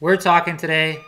We're talking today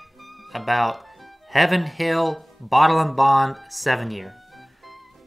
about Heaven Hill Bottle and Bond 7 year.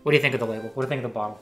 What do you think of the label? What do you think of the bottle?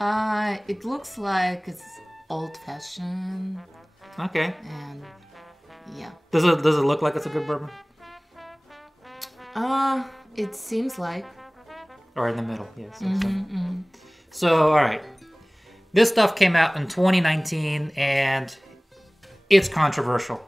Uh, it looks like it's old fashioned Okay. and yeah. Does it does it look like it's a good bourbon? Uh, it seems like. Or in the middle, yes. so- So, all right. This stuff came out in 2019 and it's controversial.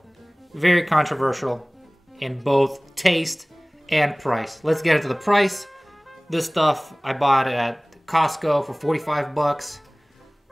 Very controversial in both taste and price. Let's get into the price. This stuff I bought at Costco for 45 bucks.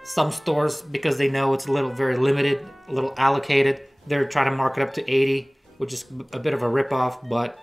Some stores because they know it's a little very limited, a little allocated, they're trying to mark it up to 80, which is a bit of a ripoff, but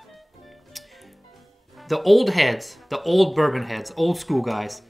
the old heads, the old bourbon heads, old school guys,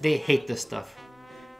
they hate this stuff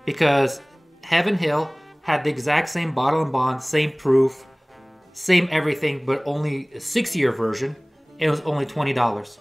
because Heaven Hill had the exact same bottle and bond, same proof, same everything, but only a six-year version. It was only twenty dollars.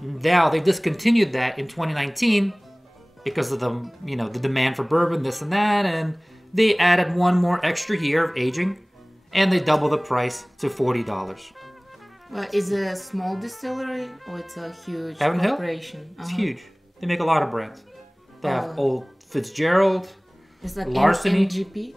Now they discontinued that in 2019 because of the you know the demand for bourbon, this and that, and they added one more extra year of aging, and they doubled the price to forty dollars. Well, is it a small distillery or it's a huge Heaven Hill? corporation? It's Uh-huh. huge. They make a lot of brands. They have Oh. old Fitzgerald, It's like Larceny? MGP.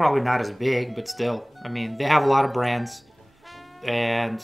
Probably not as big, but still. I mean, they have a lot of brands. And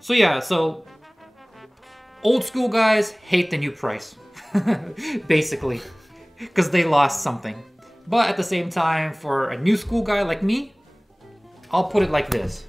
so yeah, so old school guys hate the new price. Basically, because they lost something. But at the same time, for a new school guy like me, I'll put it like this.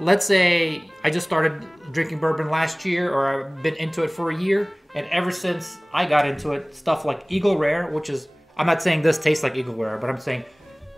Let's say I just started drinking bourbon last year, or I've been into it for a year, and ever since I got into it, stuff like Eagle Rare, which is, I'm not saying this tastes like Eagle Rare, but I'm saying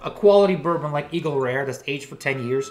a quality bourbon like Eagle Rare that's aged for 10 years,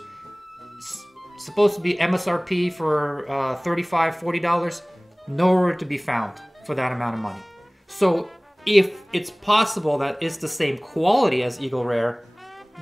supposed to be MSRP for uh, $35, $40, nowhere to be found for that amount of money. So if it's possible that it's the same quality as Eagle Rare,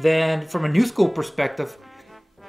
then from a new school perspective,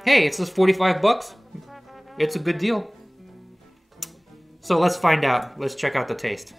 hey, it's just 45 bucks. It's a good deal. So let's find out. Let's check out the taste.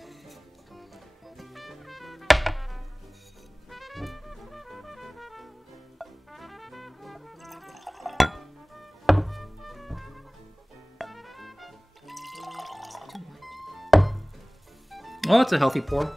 Oh, it's a healthy pour.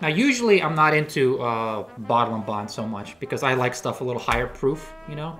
Now, usually I'm not into uh, bottle and bond so much because I like stuff a little higher proof, you know,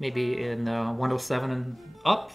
maybe in uh, 107 and up.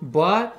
But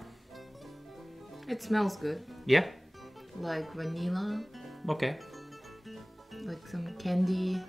It smells good, yeah, like vanilla, okay. like some candy.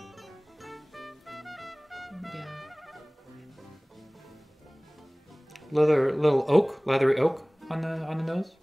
Leather, little oak, leathery oak on the on the nose.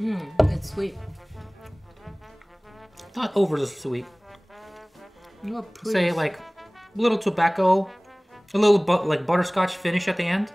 Mm, it's sweet. Not over the sweet. Oh. Say like a little tobacco, a little but like butterscotch finish at the end.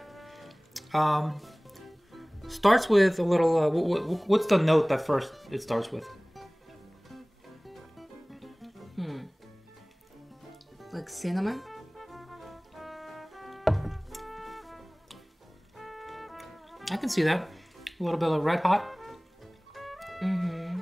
Um, starts with a little. Uh, wh- wh- what's the note that first it starts with? Cinnamon. I can see that. A little bit of red hot. Mm-hmm.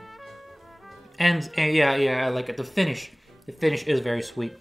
And, and yeah, yeah, I like it. The finish. The finish is very sweet.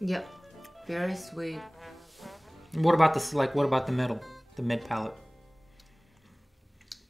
Yep. Very sweet. What about this? Like, what about the middle, the mid palate?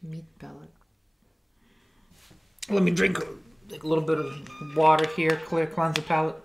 Meat palate. Let me drink like a little bit of water here, clear, cleanse the palate.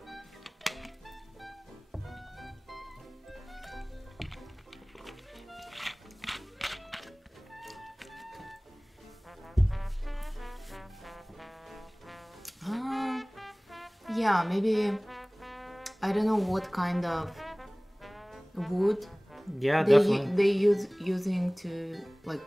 Yeah, maybe. I don't know what kind of wood Yeah, they definitely. they use using to like.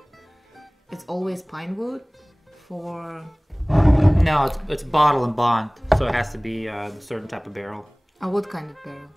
It's always pine wood for No, it's, it's bottle and bond, so it has to be uh, a certain type of barrel. uh, what kind of barrel?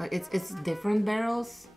Like it's it's different barrels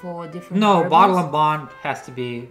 for different. No, bourbons? bottle and bond has to be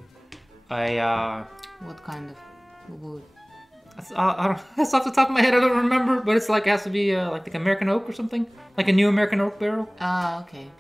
a uh, What kind of wood? That's, uh, I don't. That's off the top of my head. I don't remember, but it's like it has to be uh, like the American oak or something, like a new American oak barrel. Ah, okay.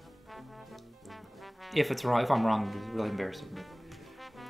If it's wrong, if I'm wrong, it'd really embarrassing.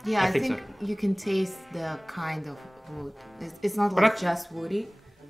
Yeah, I I, think think, so. you can taste the kind of wood. It's, it's not But like I- just woody.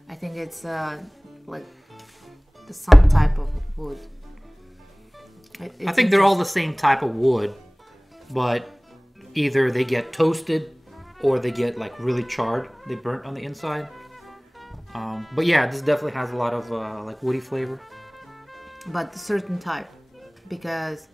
I think it's uh, like the some type of wood. It- I think they're all the same type of wood, but either they get toasted or they get like really charred. They burnt on the inside. Um, but yeah, this definitely has a lot of uh, like woody flavor. but a certain type, because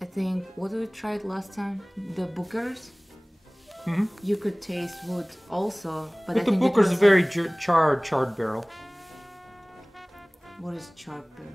I think what did we try it last time? The Booker's. Mhm. You could taste wood also, but, I But the Booker's a was, very jar- charred, charred barrel. what is charred barrel?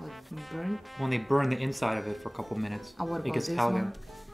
Like burnt? When they burn the inside of it for a couple minutes, Oh, what it gets this one?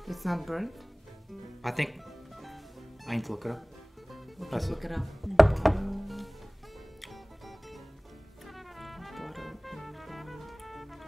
It's not burnt. I think I need to look it up. We can That's look it up. Bottle. Bottle.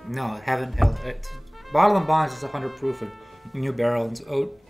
No, it Heaven Hill. It's, bottle and bonds is 100 proof and new barrel and oat-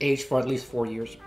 aged for at least four years.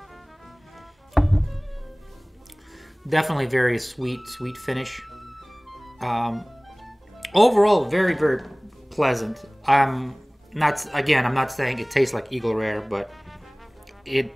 Definitely very sweet, sweet finish. Um, overall, very, very pleasant. I'm not again. I'm not saying it tastes like Eagle Rare, but it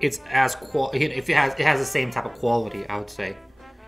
it's as qual. If it has it has the same type of quality, I would say.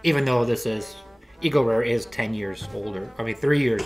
Even though this is Eagle Rare is 10 years older. I mean, three years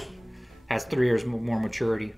has three years more maturity.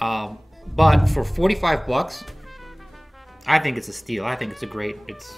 Um, but for 45 bucks, I think it's a steal. I think it's a great. It's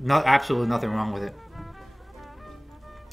not absolutely nothing wrong with it.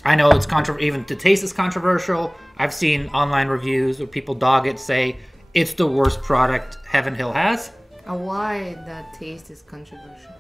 I know it's contra- even the taste is controversial. I've seen online reviews where people dog it, say it's the worst product Heaven Hill has. Uh, why that taste is controversial?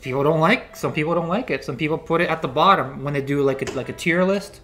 People don't like. Some people don't like it. Some people put it at the bottom when they do like a like a tier list.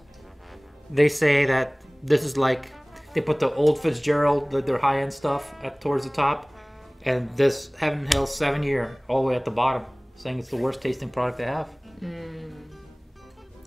They say that this is like they put the old Fitzgerald, the, their high end stuff at towards the top, and this Heaven Hill seven year all the way at the bottom, saying it's the worst tasting product they have.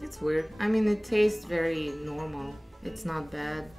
It's weird. I mean, it tastes very normal. It's not bad.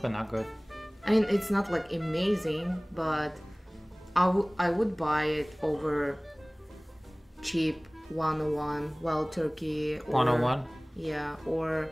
But not good. I mean, it's not like amazing, but I I would buy it over cheap 101 wild turkey. Or, 101. Yeah, or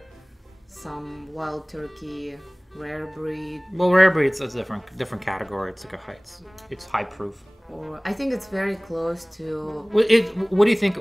some wild turkey rare breed. Well, rare breeds is a different different category. It's like a high, it's, it's high proof. Or I think it's very close to. What, it, what do you think?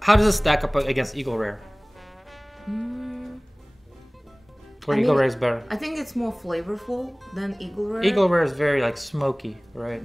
How does it stack up against Eagle Rare? Hmm. Or I Eagle mean- Rare is better. I think it's more flavorful than Eagle Rare. Eagle Rare is very like smoky, right?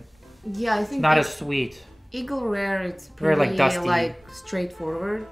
Yeah, I think Not as sweet. Eagle Rare. It's Very, pretty like, dusty. like straightforward.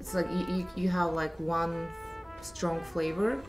It's like you, you, you have like one strong flavor,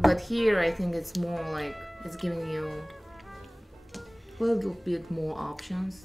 but here I think it's more like it's giving you a little bit more options.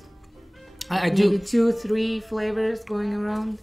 I, I do. two, three flavors going around.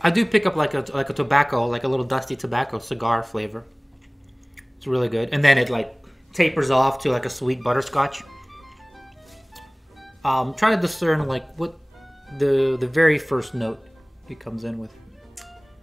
I do pick up like a like a tobacco, like a little dusty tobacco cigar flavor. It's really good, and then it like tapers off to like a sweet butterscotch. Um, try to discern like what the the very first note it comes in with.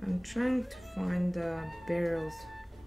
I'm trying to find the barrels,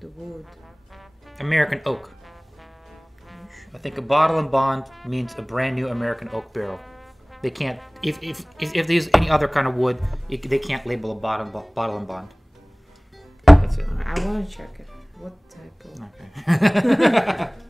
the wood. American oak. I think a bottle and bond means a brand new American oak barrel. They can't if if if, if there's any other kind of wood, it, they can't label a bottle bottle and bond. That's it. I want to check it. What type of? Okay.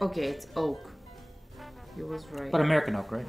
Okay, it's oak. You was right. but American oak, right?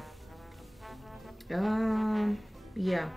Um, yeah.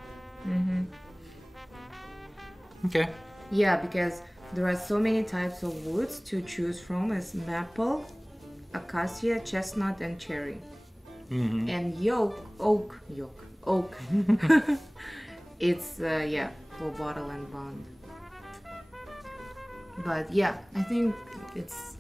Mm-hmm. Okay. Yeah, because there are so many types of woods to choose from as maple, acacia, chestnut, and cherry. hmm And yoke, oak, yoke, oak. it's uh, yeah for bottle and bond. But yeah, I think it's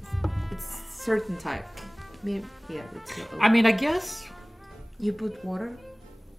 it's certain type. Maybe yeah, it's oak. I mean, I guess you put water.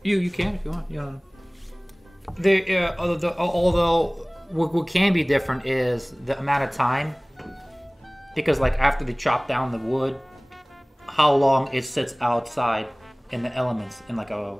you you can if you want. Yeah. The, uh, although, the, although what, what can be different is the amount of time, because like after they chop down the wood, how long it sits outside in the elements in like a,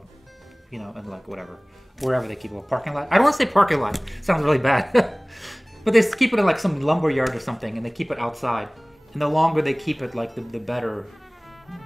you know, in like whatever, wherever they keep it, a parking lot. I don't want to say parking lot. Sounds really bad. but they keep it in like some lumber yard or something, and they keep it outside. And the longer they keep it, like the, the better,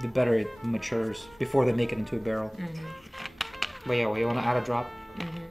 the better it matures before they make it into a barrel. Mm-hmm. But yeah, well, you want to add a drop? Mm-hmm.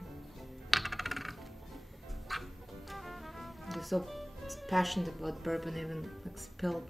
You're so passionate about bourbon, even like spilled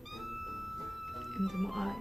into my eye.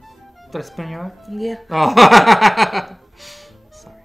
Did I spin your eye? Yeah. Oh. Sorry.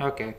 Okay.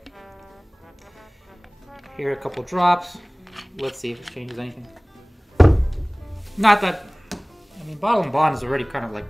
Here are a couple drops. Let's see if it changes anything. Not that. I mean, bottle and bond is already kind of like.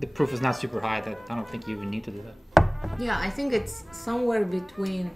The proof is not super high. That I don't think you even need to do that. Yeah, I think it's somewhere between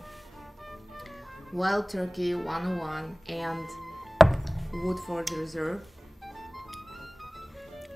Wild Turkey 101 and Woodford Reserve.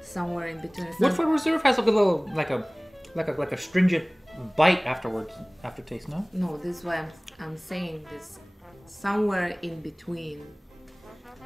Somewhere in between. Woodford Reserve has like a little, like a, like a, like a stringent bite afterwards, aftertaste. No. No, this is why I'm, I'm saying this. Somewhere in between.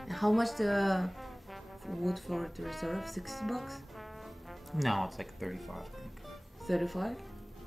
How much the Woodford Reserve? 60 bucks? No, it's like thirty-five. I think. 35?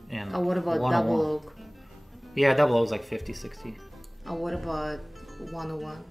And Or what about oh Double Oak? Yeah, double O is like 50, 60. Or what about 101?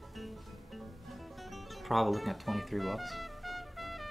Probably looking at 23 bucks.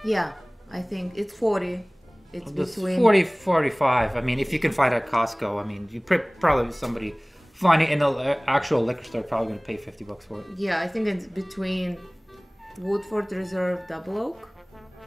Yeah, I think it's 40. It's between 40, 45. I mean, if you can find it at Costco, I mean, you pr- probably somebody find it in the actual liquor store probably going to pay 50 bucks for it. Yeah, I think it's between Woodford Reserve Double Oak,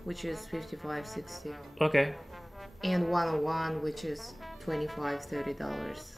which is 55 60 Okay. and 101 which is 25 30 dollars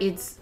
it's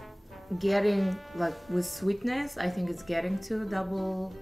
getting like with sweetness i think it's getting to double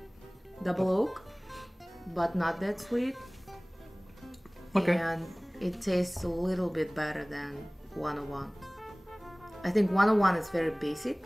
double oh. oak but not that sweet Okay. and it tastes a little bit better than 101 i think 101 is very basic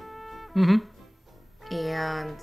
Mm-hmm. and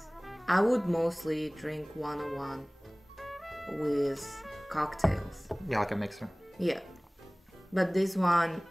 I would mostly drink 101 with cocktails. Yeah, like a mixer. Yeah. But this one,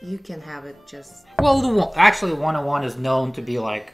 you can have it just. Well, the one, actually, 101 is known to be like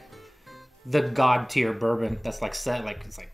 the god tier bourbon that's like set, like, it's like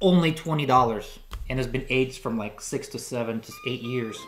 only $20 and has been aged from like six to seven to eight years.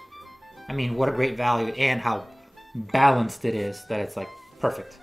I mean, what a great value and how balanced it is that it's like perfect.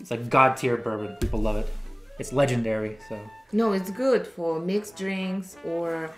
It's like god tier bourbon. People love it. It's legendary, so. No, it's good for mixed drinks or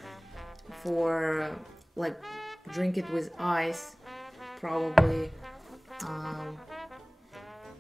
for like drink it with ice, probably. Um,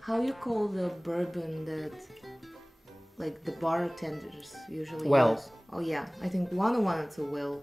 how you call the bourbon that like the bartenders usually Well. use? Oh yeah, I think 101 is a well,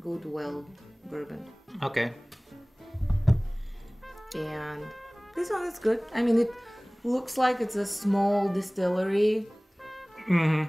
good well bourbon. Okay. and this one is good. I mean, it looks like it's a small distillery, Mm-hmm.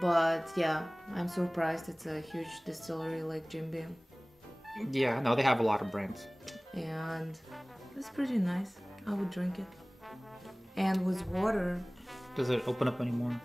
but yeah, I'm surprised it's a huge distillery like Jim Beam, Yeah, no, they have a lot of brands. and it's pretty nice. I would drink it, and with water. Does it open up anymore?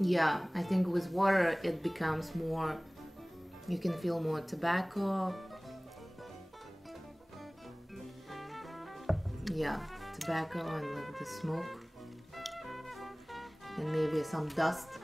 Yeah, I think with water it becomes more. You can feel more tobacco. Yeah, tobacco and like the smoke, and maybe some dust.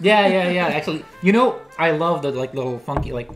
Yeah, yeah, yeah. Actually, you know, I love the like little funky like.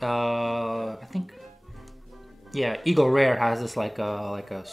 Uh, I think. Yeah, Eagle Rare has this like uh like a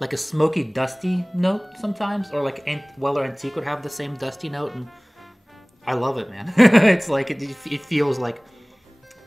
like a smoky, dusty note sometimes, or like Ant- Weller Antique would have the same dusty note, and I love it, man. it's like it, it feels like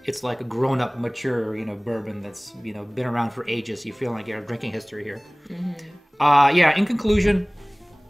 it's like a grown-up, mature, you know, bourbon that's you know been around for ages. You feel like you have drinking history here. Uh, yeah. In conclusion,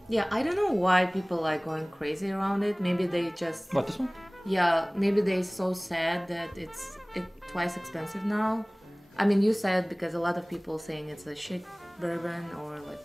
Yeah, I don't know why people are going crazy around it. Maybe they just what this one? yeah, maybe they're so sad that it's it twice expensive now. I mean, you said because a lot of people saying it's a shit bourbon or like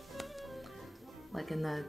like in the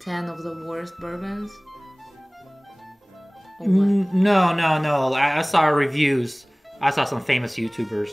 ten of the worst bourbons. N- No, no, no. I, I saw reviews. I saw some famous YouTubers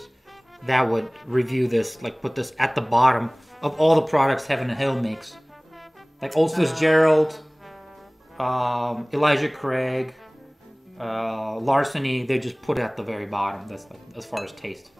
that would review this, like put this at the bottom of all the products Heaven and Hill makes, like Old Fitzgerald, um, Elijah Craig, Uh, larceny, they just put it at the very bottom. That's like as far as taste.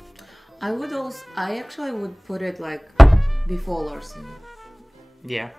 I would also, I actually would put it like before larceny. Yeah.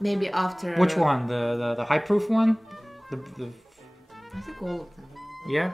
Maybe after. Which one? The the, the high proof one? The, the I think all of them. yeah.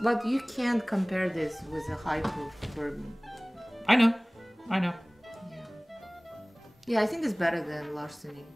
But you can't compare this with a high proof bourbon. I know. I know. Yeah. Yeah, I think it's better than larceny.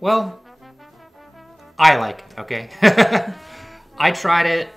Well, I like it. Okay. I tried it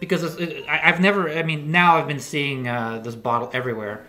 because it, I, I've never. I mean, now I've been seeing uh, this bottle everywhere,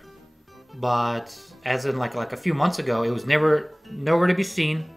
but as in like like a few months ago, it was never nowhere to be seen.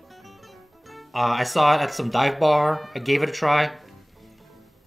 Uh, I saw it at some dive bar. I gave it a try.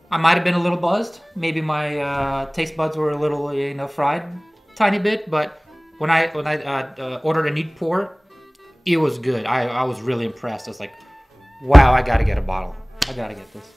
I might have been a little buzzed. Maybe my uh, taste buds were a little, you know, fried, tiny bit. But when I when I uh, uh, ordered a neat pour, it was good. I, I was really impressed. I was like, wow, I gotta get a bottle. I gotta get this.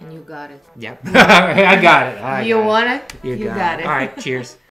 And you got it. Yep, I got it. I you got want it? You, got, it. it. All right, cheers.